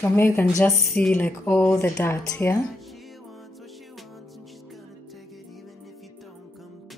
from here you can just see like all the dirt yeah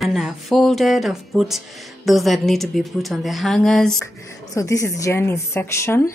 and I've folded I've put those that need to be put on the hangers. So this is Jenny's section.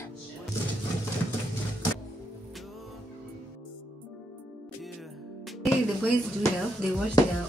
Hey, the boys do help. They wash their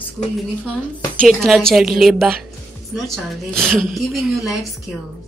school uniforms. It's not child labor. it's not child labor. I'm giving you life skills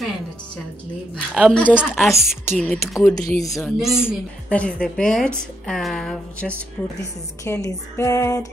my friend child labor I'm just asking with good reasons. That is the bed. I've just put this is Kelly's bed,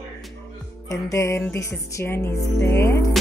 and then this is Jenny's bed.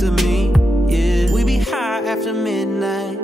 to me, yeah. We be high after midnight,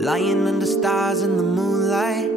lying under stars in the moonlight.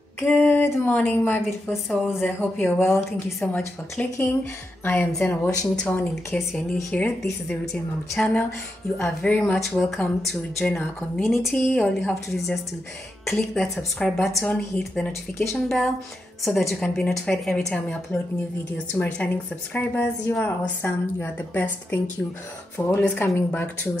Good morning, my beautiful souls. I hope you're well. Thank you so much for clicking. I am Zianah Washington. In case you're new here, this is the Routine Mom channel. You are very much welcome to join our community. All you have to do is just to click that subscribe button, hit the notification bell so that you can be notified every time we upload new videos. To my returning subscribers, you are awesome. You are the best. Thank you for always coming back to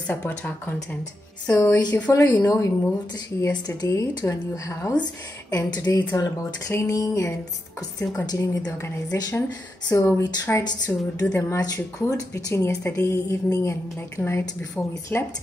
support our content. So if you follow, you know we moved yesterday to a new house and today it's all about cleaning and still continuing with the organization. So we tried to do the much we could between yesterday evening and like night before we slept.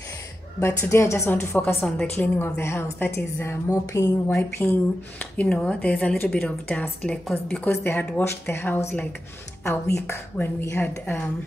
But today I just want to focus on the cleaning of the house. That is uh, mopping, wiping. You know, there's a little bit of dust, like cause because they had washed the house like a week when we had um,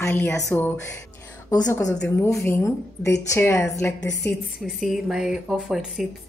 earlier. So also because of the moving, the chairs, like the seats, you see my off-white seats.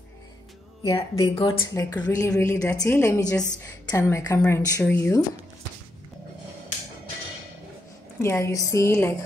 Yeah, they got like really, really dirty. Let me just turn my camera and show you. Yeah, you see like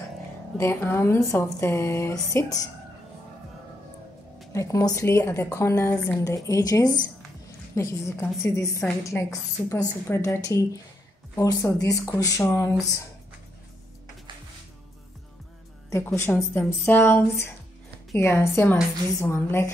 the arms of the seat like mostly at the corners and the edges like you can see this side like super super dirty also these cushions the cushions themselves. Yeah same as this one. Like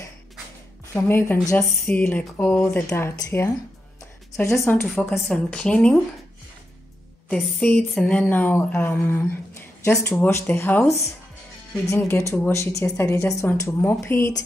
from here you can just see like all the dirt yeah? So i just want to focus on cleaning the seats and then now um just to wash the house. We didn't get to wash it yesterday. Just want to mop it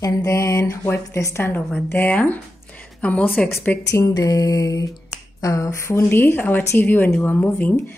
and then wipe the stand over there. I'm also expecting the uh, fundi our tv when we were moving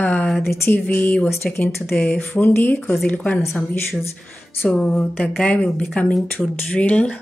uh, the tv was taken to the fundi because ilikuwa na some issues. So the guy will be coming to drill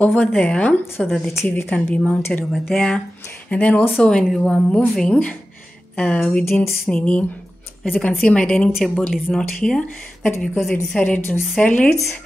over there so that the tv can be mounted over there. And then also when we were moving uh, we didn't nini. As you can see my dining table is not here that's because we decided to sell it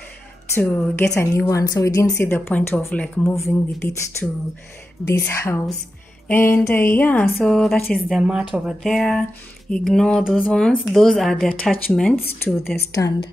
to get a new one so we didn't see the point of like moving with it to this house. And uh, yeah so that is the mat over there ignore those ones. Those are the attachments to the stand.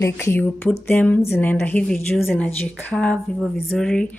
Like you put them zinaenda hivi juu zinajicarve hivyo vizuri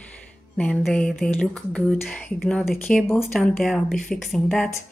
and they, they look good. Ignore the cable stand there i'll be fixing that.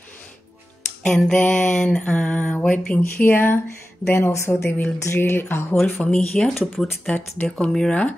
And then uh, wiping here. Then also they will drill a hole for me here to put that deco mirror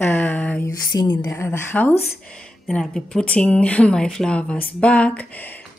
uh, you've seen in the other house. Then i'll be putting my flower vase back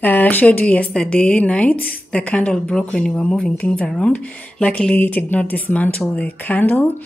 uh, showed you yesterday night the candle broke when we were moving things around. Luckily it did not dismantle the candle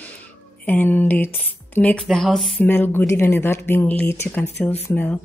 and it makes the house smell good. Even without being lit you can still smell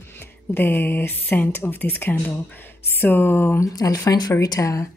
the scent of this candle. So i'll find for it a,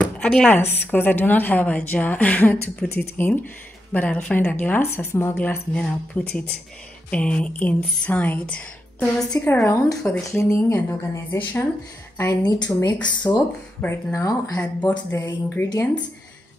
a glass because i do not have a jar to put it in but i'll find a glass a small glass and then i'll put it uh, inside so stick around for the cleaning and organization. I need to make soap right now. I had bought the ingredients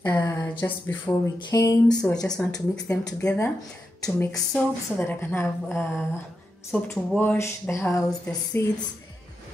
uh, just before we came so i just want to mix them together to make soap so that i can have uh, soap to wash the house the seats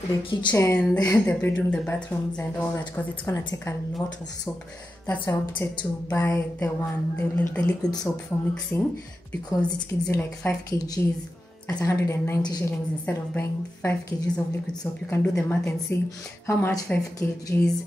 the kitchen the bedroom the bathrooms and all that because it's going to take a lot of soap. That's why i opted to buy the one the, the liquid soap for mixing because it gives you like 5 kgs at 190 shillings instead of buying 5 kgs of liquid soap you can do the math and see how much 5 kgs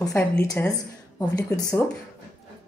or 5 liters of liquid soap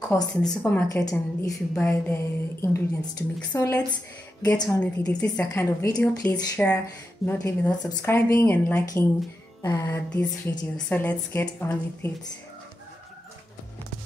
cost in the supermarket and if you buy the ingredients to mix so let's get on with it if this is a kind of video please share not leave without subscribing and liking uh, this video so let's get on with it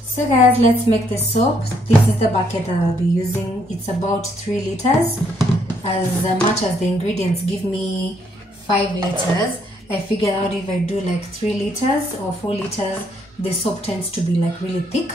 So guys, let's make the soap. This is the bucket that I'll be using. It's about three liters. As much as the ingredients give me five liters, I figured out if I do like three liters or four liters, the soap tends to be like really thick.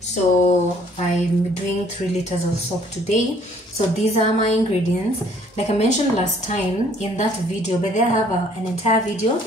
So I'm doing three liters of soap today. So these are my ingredients. Like I mentioned last time in that video, but they have a, an entire video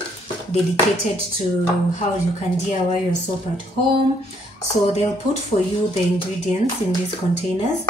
dedicated to how you can DIY your soap at home. So they'll put for you the ingredients in these containers,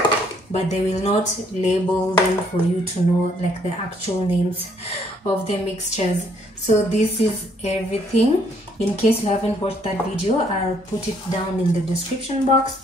but they will not label them for you to know like the actual names of the mixtures. So this is everything. In case you haven't watched that video, I'll put it down in the description box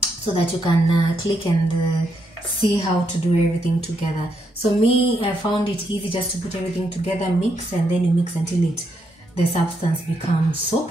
so that you can uh, click and uh, see how to do everything together. So me, I found it easy just to put everything together, mix, and then you mix until it the substance becomes soap.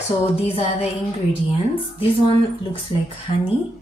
So these are the ingredients. This one looks like honey.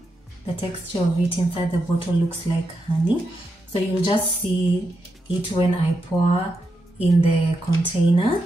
The texture of it inside the bottle looks like honey. So you'll just see it when I pour in the container.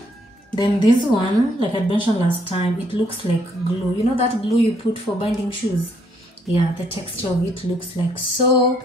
Then this one, like I mentioned last time, it looks like glue. You know that glue you put for binding shoes? Yeah, the texture of it looks like soap.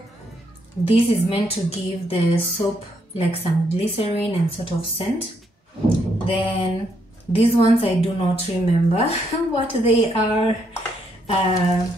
This is meant to give the soap like some glycerin and sort of scent. Then these ones I do not remember what they are. Uh,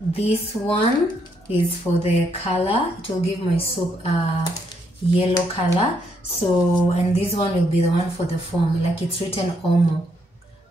this one is for the color. It will give my soap a yellow color. So, and this one will be the one for the foam. Like it's written Omo.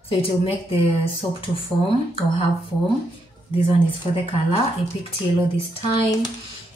So it will make the soap to foam or have foam. This one is for the color. I picked yellow this time.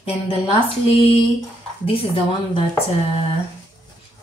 And the lastly, this is the one that uh,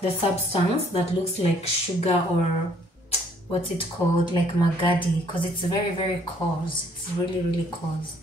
the substance that looks like sugar or what's it called like magadi because it's very very coarse it's really really coarse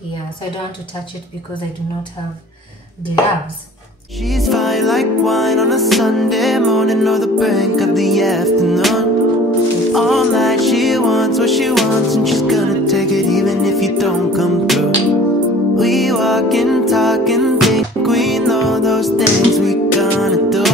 yeah so i don't want to touch it because i do not have gloves She's fine like wine on a Sunday morning or the brink of the afternoon. All night she wants what she wants and she's gonna take it even if you don't come through. We walk and talk and think we know those things we gonna do.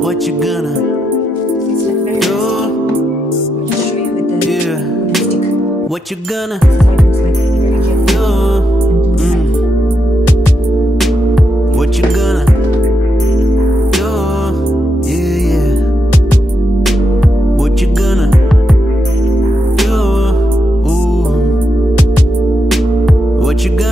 What you gonna What you gonna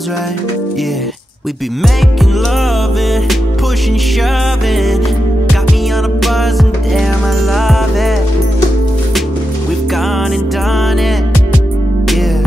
feels right. Yeah. We be making love and pushing, shoving. Got me on a buzz and damn, I love it. We've gone and done it. Yeah.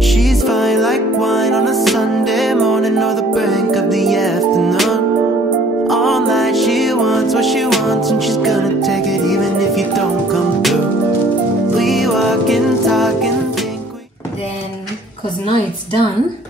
She's fine like wine on a Sunday morning or the brink of the afternoon. All night she wants what she wants and she's gonna take it even if you don't come through. We walk and talk and think we then because now it's done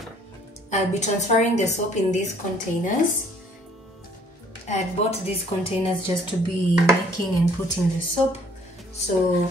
i'll be transferring the soap in these containers. I bought these containers just to be making and putting the soap. So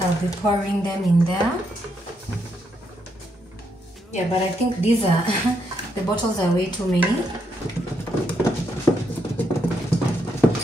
i'll be pouring them in there. Yeah but i think these are the bottles are way too many.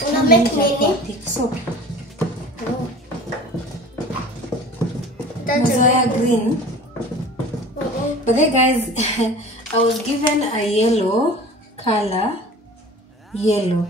Una make? Thick soap. That's Mozoya green But then, guys, I was given a yellow color, yellow,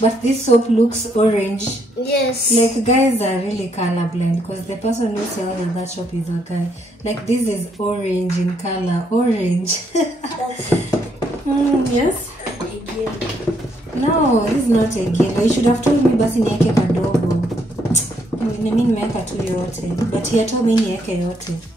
but this soap looks orange. Yes. Like, guys are really colorblind because the person who sells in that shop is a guy. Like, this is orange in color, orange. mm, yes? No, this is not a yellow. You should have told me basi niweke kadogo. Mimi nimeweka tu yote, but he told me niweke yote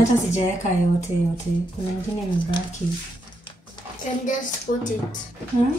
na hata sijaweka yote yote kuna ingine imebaki Can just put it. hmm?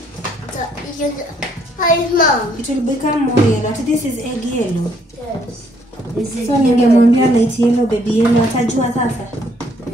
It will become more yellow this is egg yellow Yes. This is so ningemwambia light yellow baby yellow atajua sasa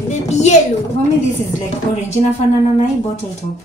baby yellow. for me this is like orange inafanana na hii bottle top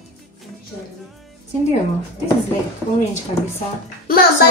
this is like orange kabisa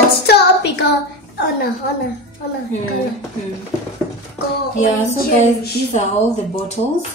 stop because ona ona ona. no. Anna, Go Yeah, so guys, these are all the bottles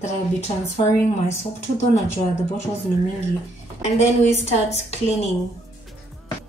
that I'll be transferring my soap to. Though najua the bottles ni mingi. And then we start cleaning.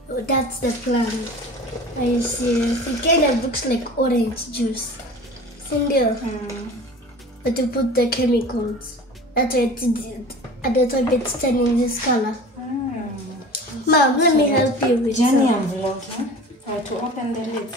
Oh, that's the plan. I see. It kind of looks like orange juice. Cindy, mm. but you put the chemicals. That's why it's and that's why it's turning this color. Mm. Mom, let me help you with Jenny, some. I'm vlogging. I have to open the lid.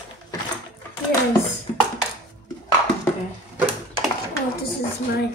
Yes. This is mine.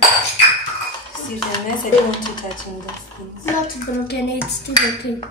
Unless I don't want you touching those things. Not broken. It's still okay.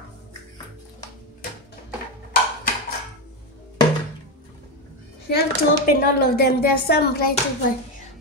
You have to open all of them. There's some right over.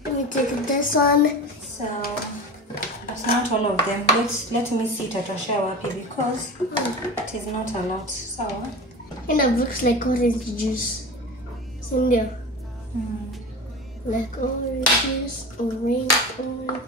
Let me take this one. So, that's not all of them. Let, let me see Tatosha wapi because it is not allowed. So, Kind of looks like orange juice. Cindy. Like orange juice, orange, orange.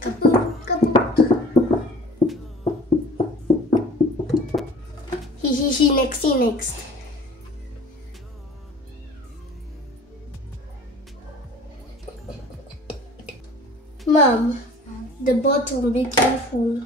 Kaput, kaput. He, he, he, next, he, next. Mom, the bottom, be careful.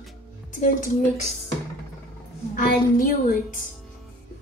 It's going to mix. I knew it.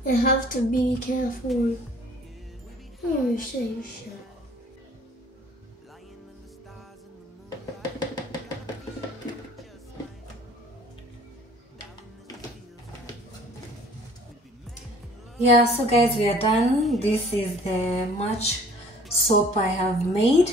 You have to be careful. Oh, sure. yeah, so guys, we are done. This is the match soap I have made.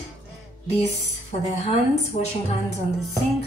This for the hands, washing hands on the sink.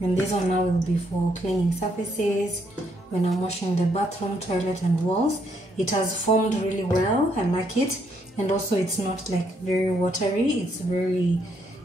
And this one now will be for cleaning surfaces when I'm washing the bathroom, toilet, and walls. It has formed really well. I like it. And also, it's not like very watery. It's very,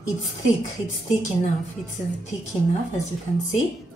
it's thick. It's thick enough. It's thick enough, as you can see.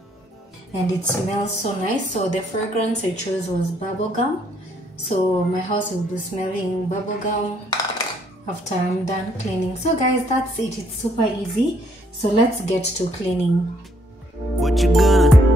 And it smells so nice. So, the fragrance I chose was bubblegum. So, my house will be smelling bubblegum after I'm done cleaning. So, guys, that's it. It's super easy. So, let's get to cleaning. What you gonna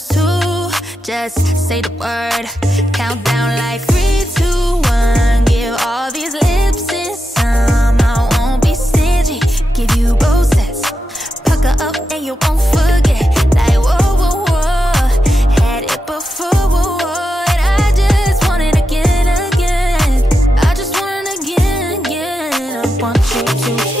I you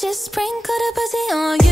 just sprinkle the pussy on you.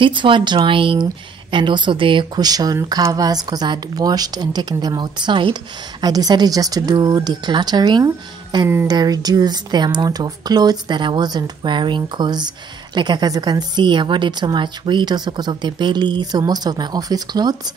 Seats were drying and also the cushion covers because I'd washed and taken them outside, I decided just to do decluttering and uh, reduce the amount of clothes that I wasn't wearing because like as you can see I've added so much weight also because of the belly so most of my office clothes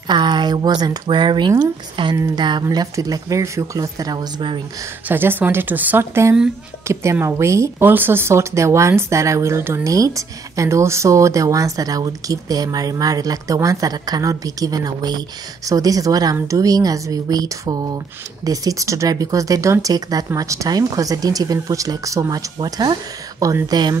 I wasn't wearing and I'm left with like very few clothes that I was wearing. So I just wanted to sort them, keep them away. Also sort the ones that I will donate and also the ones that I would give the marimari, like the ones that cannot be given away. So this is what I'm doing as we wait for the seeds to dry because they don't take that much time because I didn't even put like so much water on them.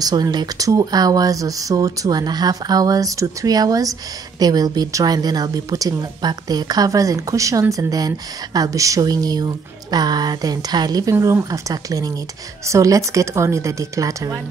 So in like two hours or so, two and a half hours to three hours, they will be dry and then I'll be putting back the covers and cushions and then I'll be showing you uh, the entire living room after cleaning it. So let's get on with the decluttering.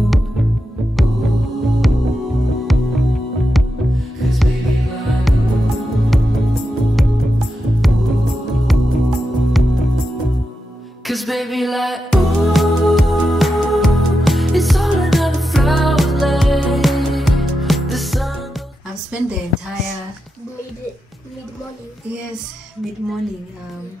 Spent the entire Mid mid morning. yes mid morning um,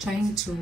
trying to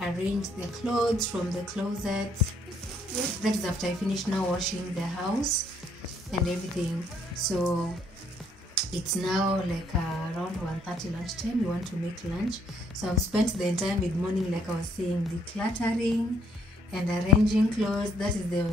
arrange the clothes from the closet. That is after I finished now washing the house and everything. So it's now like uh, around 1.30 lunchtime. We want to make lunch. So I've spent the entire mid morning, like I was saying, decluttering and arranging clothes. That is the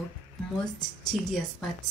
most tedious part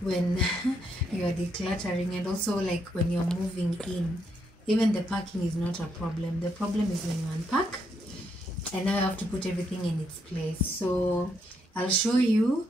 when you are decluttering and also like when you're moving in even the packing is not a problem. The problem is when you unpack and now I have to put everything in its place. So I'll show you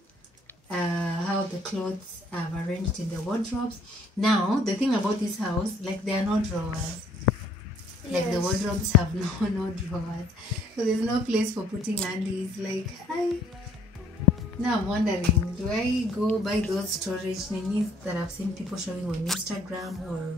uh, how the clothes are arranged in the wardrobes. Now the thing about this house like there are no drawers. Like the wardrobes have no no drawers. So there's no place for putting undies. Like hi now I'm wondering, do I go buy those storage ninis that I've seen people showing on Instagram or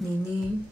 nini?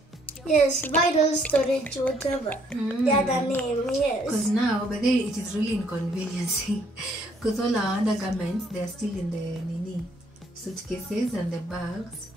Yes, vital storage, whatever. Hmm. The other name, yes. Because now, but then it is really inconveniencing. Because all our undergarments, they are still in the nini suitcases and the bags.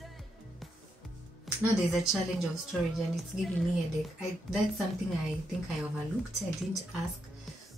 Now there's a challenge of storage and it's giving me headache. I, that's something I think I overlooked. I didn't ask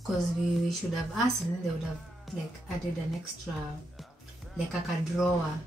because we, we should have asked and then they would have like added an extra, like a drawer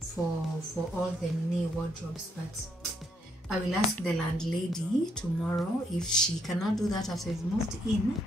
for for all the nini wardrobes. But I will ask the landlady tomorrow if she cannot do that after we've moved in.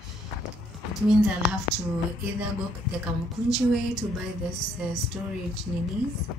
It means I'll have to either go the Kamukunji way to buy this uh, storage ninis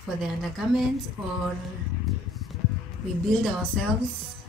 for the undergarments or we build ourselves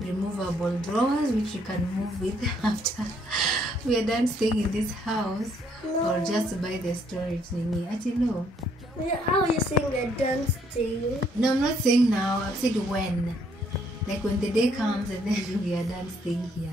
removable drawers which we can move with after we are done staying in this house or just buy the storage don't know. How are you saying the done staying? No, I'm not saying now. I've said when. Like when the day comes and then we are done staying here,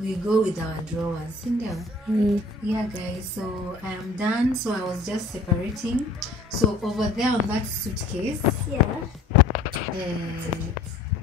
we go with our drawers. Sindio? Yeah, guys. So I am done. So I was just separating. So over there on that suitcase, Yeah. uh,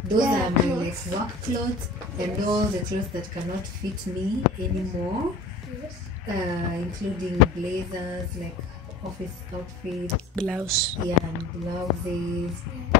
those Yeah, are my like work clothes and all the clothes that cannot fit me anymore, Yes. uh, including blazers, like office outfits, Blouse. yeah, and blouses,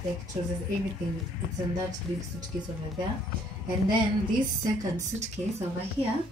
like trousers, everything. It's in that big suitcase over there. And then this second suitcase over here,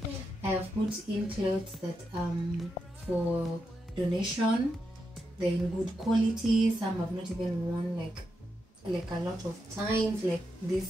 I have put in clothes that um for donation. They're in good quality. Some have not even worn like like a lot of times. Like this,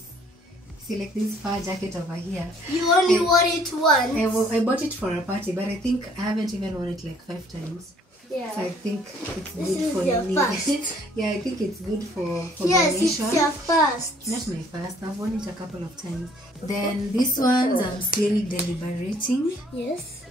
see, like this fur jacket over here. You only wore it once. I, I bought it for a party, but I think I haven't even worn it like five times. Yeah. So I think it's This good is for your me. first. yeah, I think it's good for, for Yes, it's your first. Not my first. I've worn it a couple of times. Then these ones I'm still deliberating. Yes.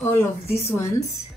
All of these ones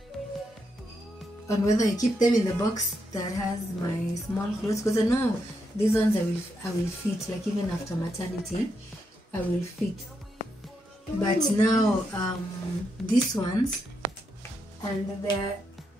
on whether I keep them in the box that has my small clothes because I know these ones I will I will fit like even after maternity I will fit. But now um these ones and they're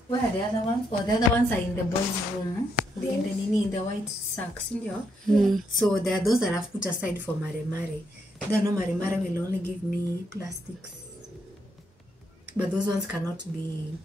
where are the other ones? Oh, the other ones are in the boys' room. The, in the nini, in the white sacks, know mm. So there are those that I've put aside for Mare Mare. There no Mare Mare will only give me plastics. But those ones cannot be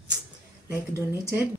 like donated.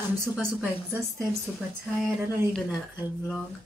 I'm super super exhausted, super tired. I don't even a, a vlog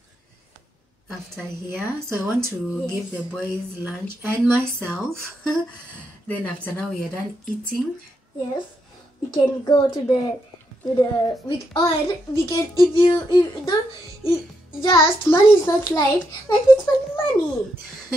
after here. So I want to give the boys lunch and myself. then after now we are done eating. Yes. We can go to the to the we or we can if you if you don't if just money is not life, life is for money.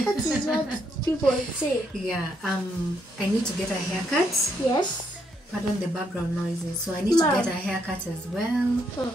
That is what people say. Yeah, um, I need to get a haircut. Yes. Pardon the background noises. So I need Mom. to get a haircut as well Oh,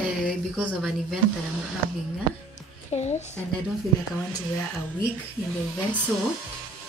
uh, because of an event that I'm having. uh, yes. And I don't feel like I want to wear a wig in the event. So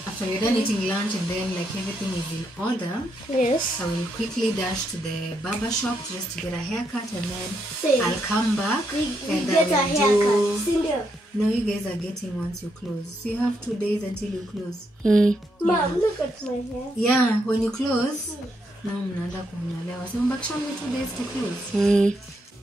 after you're done eating lunch and then like everything is in order, Yes. I will quickly dash to the barber shop just to get a haircut and then Same. I'll come back We, we and get I will a haircut. do. No, you guys are getting once you close. So you have two days until you close. Mm. Mom, look at my hair. yeah when you close now mnaenda kunyolewa so mbakisha only two days to close Mm.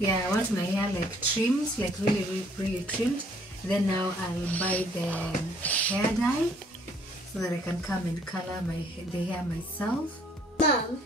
yeah i want my hair like trimmed like really really, really trimmed then now i'll buy the hair dye so that i can come and color my the hair myself Mom,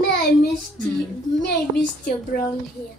may I missed you, may I missed your brown hair?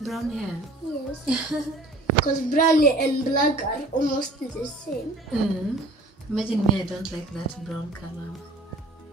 brown hair Yes. Because brown and black are almost the same. mm. imagine me i don't like that brown color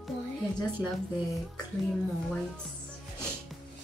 Why? i just love the cream or white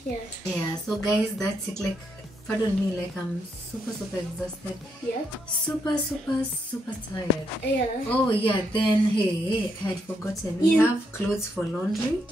Yeah. yeah so guys that's it like pardon me like i'm super super exhausted Yeah. super super super tired Yeah. oh yeah then hey i had forgotten we You- have clothes for laundry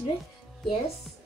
Yes.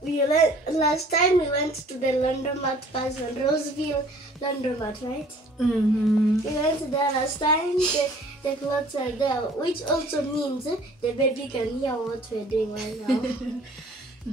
We went, last time we went to the laundromat person, Roseville laundromat, right? mm-hmm. We went there last time. The, the clothes are there, which also means the baby can hear what we're doing right now.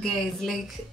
guys like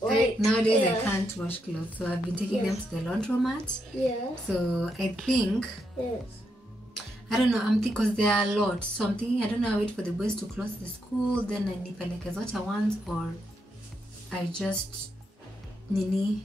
Like, nowadays i can't wash clothes so i've been taking them to the laundromat Yeah. so i think Yes. I don't know. I'm thinking because there are a lot, so I'm thinking I don't know. I wait for the boys to close the school, then I need like nipeleke zote once, or I just nini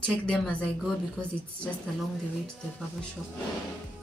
take them as I go because it's just along the way to the barber shop.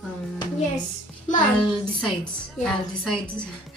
Um, Yes. Mom. I'll decide. Yeah. I'll decide.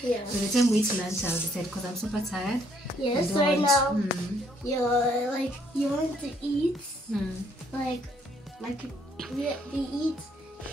Yeah. By the time we eat lunch, I'll decide because I'm super tired. Yes, right now Mm, you're like you want to eat mm. like like we, we eat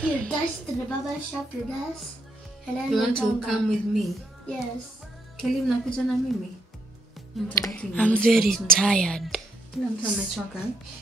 you dash to the barber shop you dash and then You want to come with me? Yes. Kelly, mnakuja na mimi? Mtabaki I'm very tired. Kila mtu amechoka.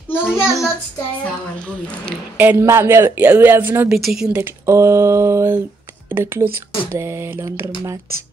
No, me, I'm not tired. Sawa, I'll go with you. And mom, we have, we have not been taking the all the clothes to the laundromat.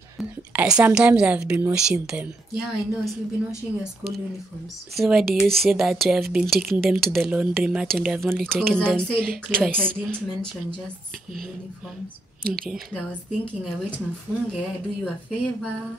I, sometimes I've been washing them. Yeah, I know. So you've been washing your school uniforms. So why do you say that we have been taking them to the laundromat and we have only taken Because them I've said clothes, twice? I didn't mention just school uniforms. Okay. I was thinking, I wait mfunge, I do you a favor.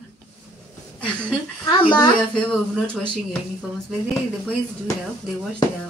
Ama, you favor of not washing your uniforms. But they, the boys do help. They wash their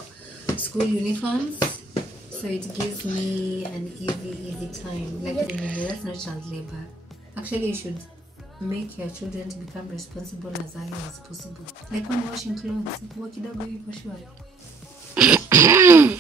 school uniforms. So it gives me an easy, easy time. Like, that's not child labor. Actually, you should make your children to become responsible as early as possible. Like when washing clothes, nguo kidogo hivyo shwari.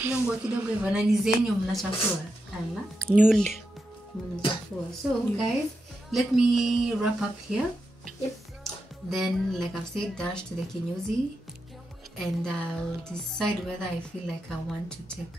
Ile nguo kidogo hivyo na ni zenyu mnachafua. Ala. Newly. mnachafua. So guys, let me wrap up here. Yep. Then, like I've said, dash to the kinyuzi, and I'll decide whether I feel like I want to take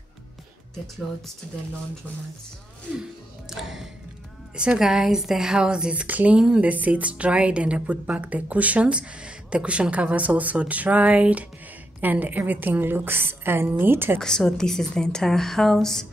the clothes to the laundromat. So, guys, the house is clean, the seats dried, and I put back the cushions. The cushion covers also dried, and everything looks uh, neat. So, this is the entire house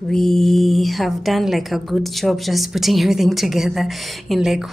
we have done like a good job just putting everything together in like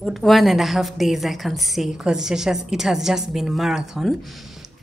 one and a half days i can say because it just it has just been marathon.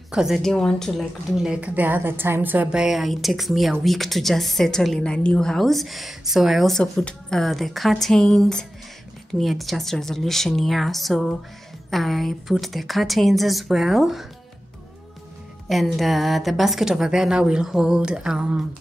Because i didn't want to like do like the other times whereby it takes me a week to just settle in a new house. So i also put uh, the curtains. Let me adjust resolution here. So i put the curtains as well. And uh, the basket over there now will hold um,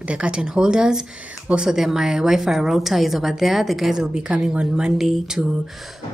the curtain holders. Also then my wi-fi router is over there. The guys will be coming on monday to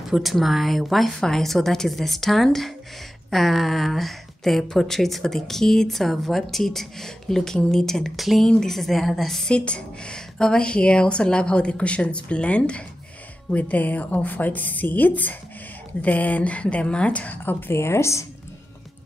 put my wi-fi. So that is the stand. Uh, the portraits for the kids so i've wiped it looking neat and clean. This is the other seat over here. I also love how the cushions blend with the off-white seats. Then the mat obvious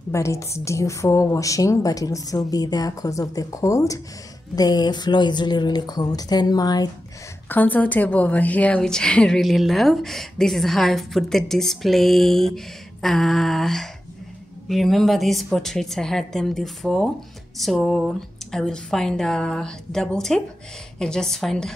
but it's due for washing but it will still be there because of the cold the floor is really really cold. Then my console table over here which i really love. This is how i've put the display. Uh you remember these portraits i had them before. So i will find a double tape and just find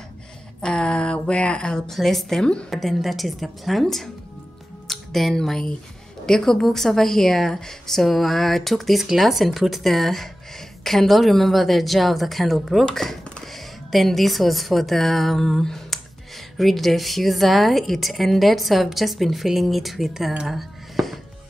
uh, where i'll place them. Then that is the plant. Then my deco books over here. So i took this glass and put the candle. Remember the jar of the candle broke? Then this was for the um, reed diffuser. It ended. So i've just been filling it with uh,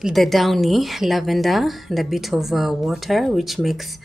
the downy lavender and a bit of uh, water which makes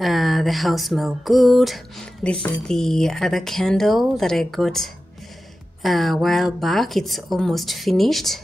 uh, the house smell good. This is the other candle that i got a while back. It's almost finished.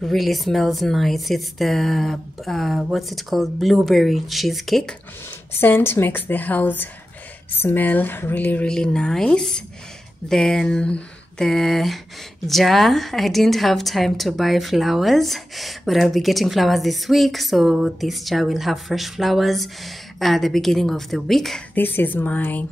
Really smells nice. It's the uh, what's it called? Blueberry cheesecake scent makes the house smell really really nice. Then the jar i didn't have time to buy flowers but i'll be getting flowers this week. So this jar will have fresh flowers at the beginning of the week. This is my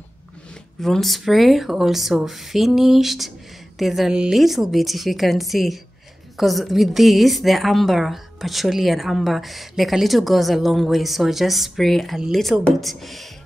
room spray also finished. There's a little bit if you can see because with this the amber patchouli and amber like a little goes a long way. So i just spray a little bit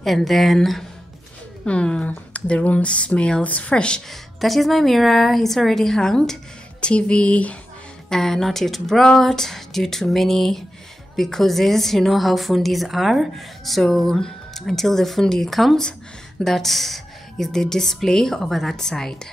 and then mm, the room smells fresh. That is my mirror. It's already hanged. Tv uh, not yet brought due to many because you know how fundis are. So until the fundi comes that is the display over that side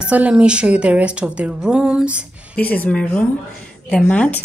so let me show you the rest of the rooms. This is my room the mat.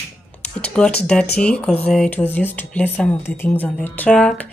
It got dirty because uh, it was used to place some of the things on the truck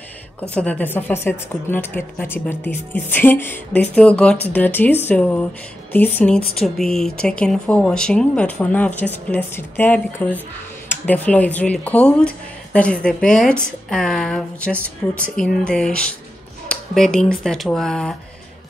so that the sofa sets could not get dirty but this is they still got dirty. So this needs to be taken for washing but for now i've just placed it there because the floor is really cold. That is the bed. I've just put in the beddings that were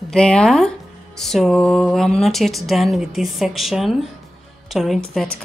there so i'm not yet done with this section to arrange that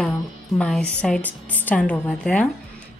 my side stand over there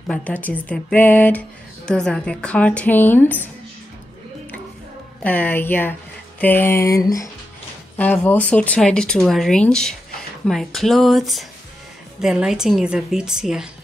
but that is the bed. Those are the curtains. Uh, yeah. Then i've also tried to arrange my clothes. The lighting is a bit yeah I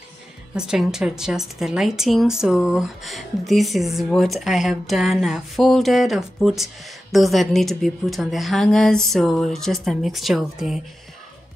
was trying to adjust the lighting so this is what I have done. I've folded I've put those that need to be put on the hangers so just a mixture of the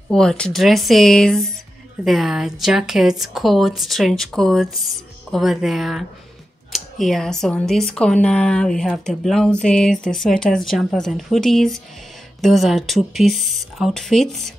what dresses their jackets coats trench coats over there. Yeah so on this corner we have the blouses the sweaters jumpers and hoodies. Those are two piece outfits.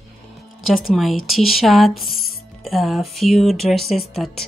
Just my t-shirts a few dresses that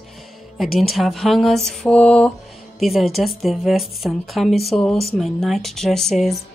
i didn't have hangers for. These are just the vests and camisoles my night dresses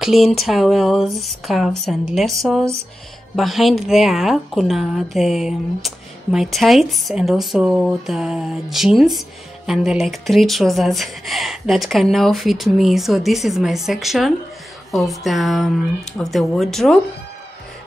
clean towels scarves and lesos behind there kuna the my tights and also the jeans and the like three trousers that can now fit me. So this is my section of the um, of the wardrobe.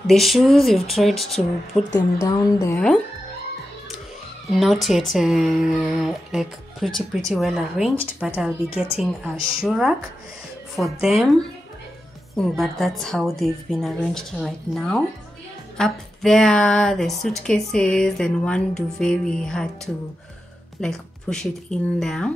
The shoes you've tried to put them down there not yet uh, like pretty pretty well arranged but i'll be getting a shoe rack for them. Mm, but that's how they've been arranged right now. Up there the suitcases and one duvet we had to like push it in there.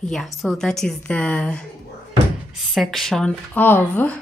Yeah so that is the section of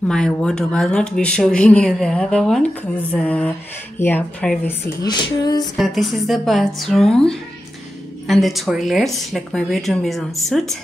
my wardrobe. I'll not be showing you the other one because uh, yeah privacy issues. Uh, this is the bathroom and the toilet. Like my bedroom is en suite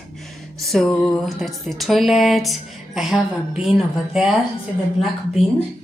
so that's the toilet. I have a bin over there. See the black bin?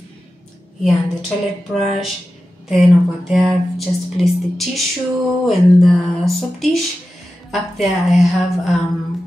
Yeah and the toilet brush. Then over there I've just placed the tissue and the soap dish. Up there i have um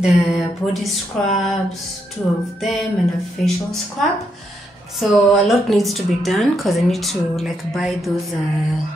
the body scrubs two of them and a facial scrub. So a lot needs to be done because i need to like buy those uh,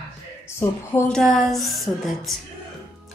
soap holders so that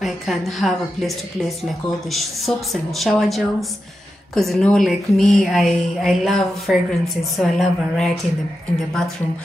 i can have a place to place like all the soaps and shower gels. Because you know like me i i love fragrances so i love variety in the in the bathroom.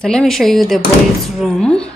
So let me show you the boys room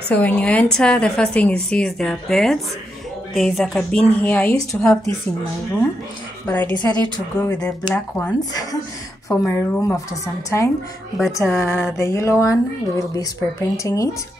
so when you enter the first thing you see is their beds. There's a cabin here. I used to have this in my room but i decided to go with the black ones for my room after some time. But uh, the yellow one we will be spray painting it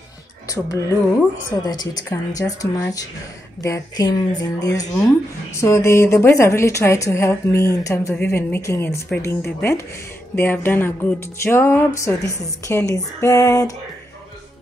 to blue so that it can just match their themes in this room. So the the boys are really trying to help me in terms of even making and spreading the bed. They have done a good job. So this is kelly's bed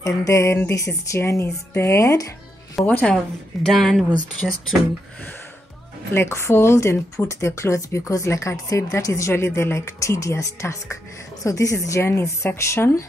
and then this is Gianni's bed. What I've done was just to like fold and put the clothes because like I said that is usually the like tedious task. So this is Gianni's section.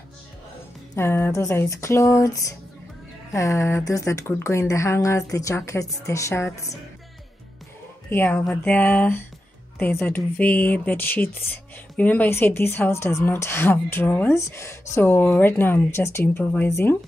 Uh, those are his clothes. Uh, those that could go in the hangers, the jackets, the shirts. Yeah, over there there's a duvet, bed sheets. Remember, I said this house does not have drawers, so right now I'm just improvising.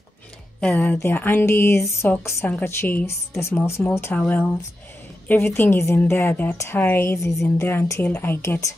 Uh, there are undies, socks, handkerchiefs, the small, small towels. Everything is in there. There are ties is in there until I get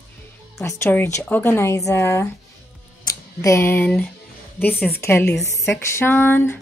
a storage organizer. Then this is Kelly's section.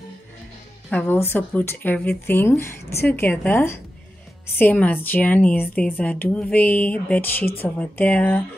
I've also put everything together same as Gianni's. There's a duvet, bed sheets over there,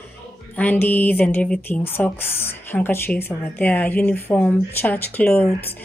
undies and everything, socks, handkerchiefs over there, uniform, church clothes,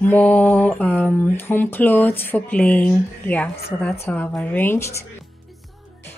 more um, home clothes for playing. Yeah, so that's how I've arranged.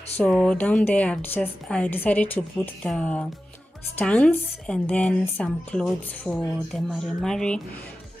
So down there, I've just I decided to put the stands and then some clothes for the Mari Mari.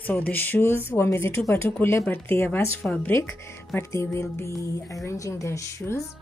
So the shoes wamezitupa tu kule but they have asked for a break but they will be arranging their shoes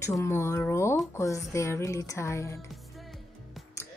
tomorrow because they are really tired.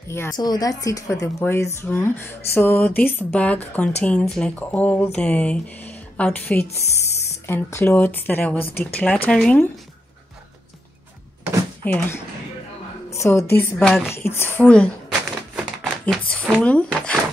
Yeah. So that's it for the boys room. So this bag contains like all the outfits and clothes that i was decluttering. Yeah. So this bag it's full. It's full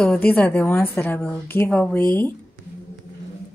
So these are the ones that I will give away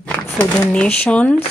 for donations.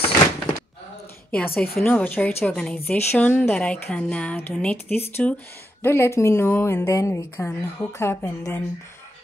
Yeah, so if you know of a charity organization that I can uh, donate this to, do let me know and then we can hook up and then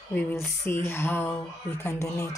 we will see how we can donate.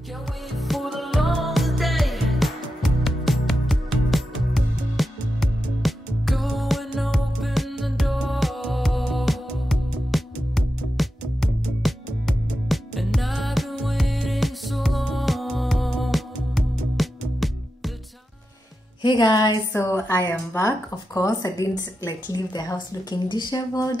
Hey guys, so I am back. Of course, I didn't like leave the house looking disheveled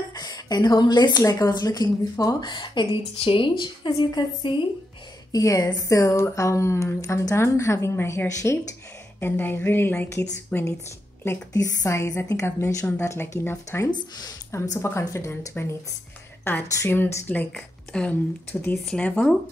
and homeless like I was looking before. I did change, as you can see. Yes, so um, I'm done having my hair shaved, and I really like it when it's like this size. I think I've mentioned that like enough times. I'm super confident when it's uh, trimmed like um, to this level.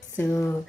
So,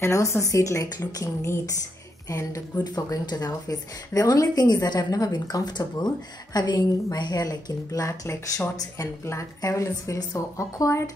and I also see it like looking neat and good for going to the office. The only thing is that I've never been comfortable having my hair like in black, like short and black. I always feel so awkward.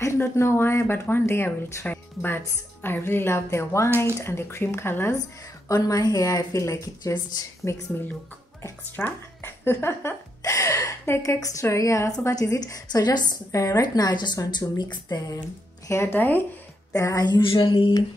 I do not know why, but one day I will try. But I really love the white and the cream colors on my hair. I feel like it just makes me look extra. like extra, yeah. So that is it. So just uh, right now, I just want to mix the hair dye. Uh, I usually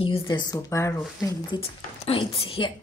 use the Subaru. Where is it? It's here.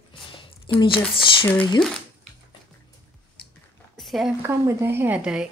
Let me just show you. See, I've come with the hair dye.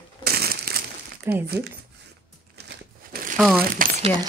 Where is it? Oh, it's here.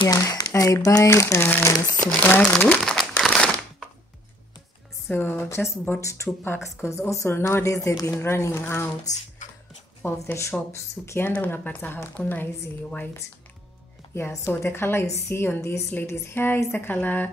Yeah, I buy the Subaru. So just bought two packs because also nowadays they've been running out of the shops. Ukienda unapata hakuna hizi white yeah so the color you see on this lady's hair is the color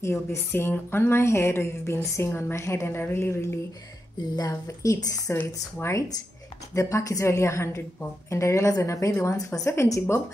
you'll be seeing on my head or you've been seeing on my head and i really really love it. So it's white. The pack is really 100 bob. And i realized when i buy the ones for 70 bob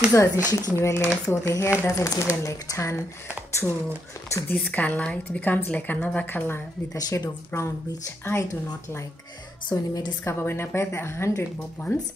hizo hazishiki nywele so the hair doesn't even like turn to to this color. It becomes like another color with a shade of brown which i do not like. So nime discover when i buy the 100 bob ones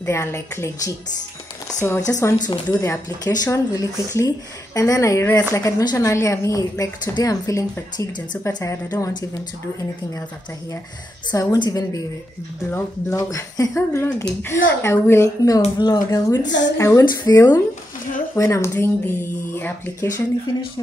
they are like legit. So i just want to do the application really quickly. And then i rest like i mentioned earlier me like today i'm feeling fatigued and super tired. I don't want even to do anything else after here. So i won't even be blog blog blogging. I will no vlog. I won't i won't film uh-huh. when i'm doing the application. You finished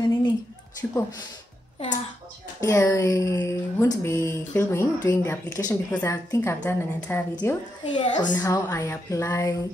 chipo Yeah. yeah I won't be filming doing the application because i think i've done an entire video Yes. on how I apply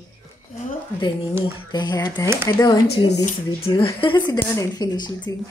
the nini, the hair dye. I don't want to in this video. Sit down and finish eating.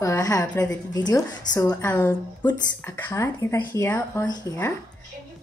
Uh, how I apply the video. So I'll put a card either here or here,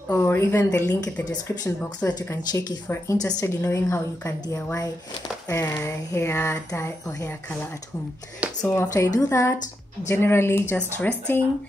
or even the link in the description box so that you can check if you're interested in knowing how you can DIY uh, hair dye or hair color at home. So after you do that, generally just resting.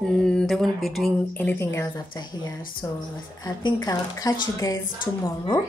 Mm, they won't be doing anything else after here. So I think I'll catch you guys tomorrow.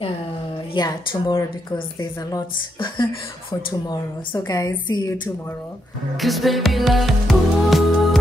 Uh, yeah, tomorrow because there's a lot for tomorrow. So guys, see you tomorrow. Cause baby, ooh,